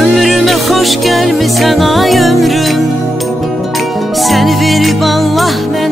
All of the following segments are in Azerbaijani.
Ömrümə xoş gəlmisən ay ömrüm. Səni verib Allah mənə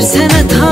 versene ta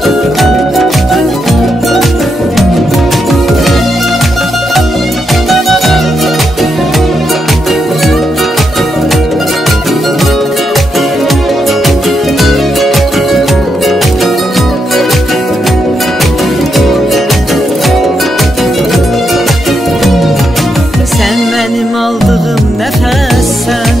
Benim aldığım nefes sen.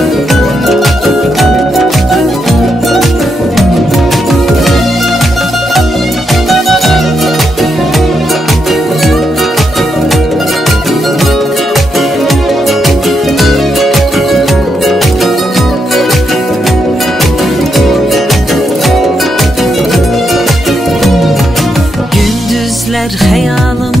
Gözler hayalim